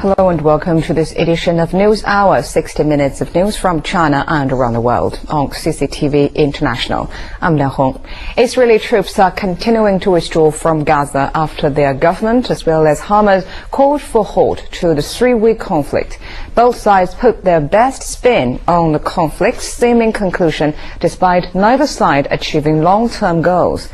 Hello and welcome to this edition of News Hour, 60 minutes of news from China and around the world on CCTV International. I'm Lian Hong. Israeli troops are continuing to withdraw from Gaza after their government as well as Hamas called for halt to the three-week conflict. Both sides put their best spin on the conflict's seeming conclusion despite neither side achieving long-term goals.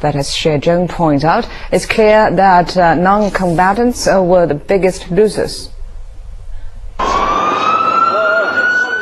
But as Xie Zheng pointed out, it's clear that uh, non-combatants uh, were the biggest losers.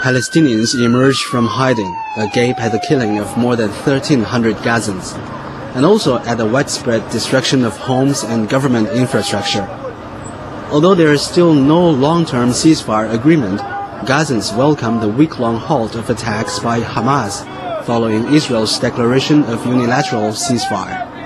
Palestinians emerged from hiding, agape at the killing of more than 1,300 Gazans, and also at the widespread destruction of homes and government infrastructure. Although there is still no long-term ceasefire agreement, Gazans welcome the week-long halt of attacks by Hamas following Israel's declaration of unilateral ceasefire.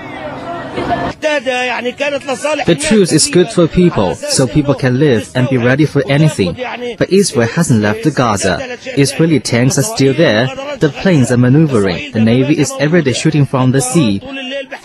The truce is good for people, so people can live and be ready for anything. But Israel hasn't left the Gaza. Israeli tanks are still there, the planes are maneuvering, the navy is every day shooting from the sea.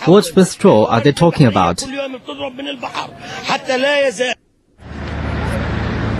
What withdrawal are they talking about?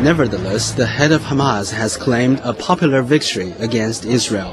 Nevertheless, the head of Hamas has claimed a popular victory against Israel.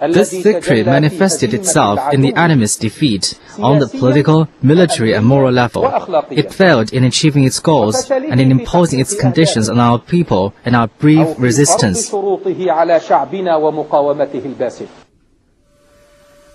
This victory manifested itself in the enemy's defeat on the political, military and moral level. It failed in achieving its goals and in imposing its conditions on our people and our brief resistance.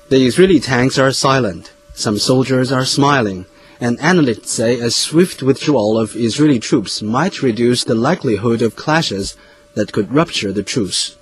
The Israeli tanks are silent. Some soldiers are smiling. And analysts say a swift withdrawal of Israeli troops might reduce the likelihood of clashes that could rupture the truce.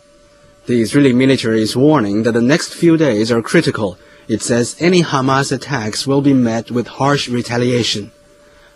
The Israeli military is warning that the next few days are critical. It says any Hamas attacks will be met with harsh retaliation.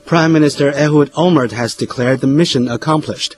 Prime Minister Ehud Olmert has declared the mission accomplished.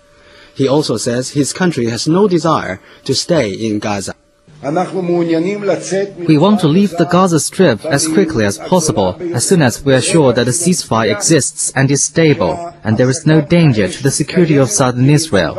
He also says his country has no desire to stay in Gaza. We want to leave the Gaza Strip as quickly as possible, as soon as we are sure that a ceasefire exists and is stable, and there is no danger to the security of southern Israel.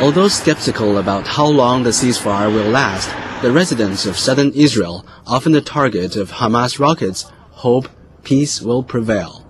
Although skeptical about how long the ceasefire will last, the residents of southern Israel, often the target of Hamas rockets, hope peace will prevail.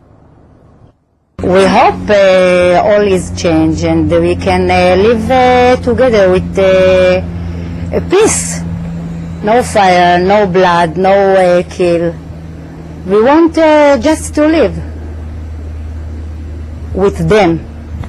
We hope uh, all is changed and we can uh, live uh, together with peace. No fire, no blood, no kill. We want just to live with them.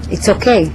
It's okay.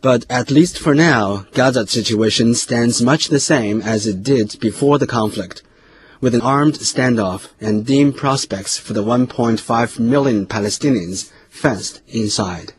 But at least for now, Gaza's situation stands much the same as it did before the conflict, with an armed standoff and dim prospects for the 1.5 million Palestinians fenced inside.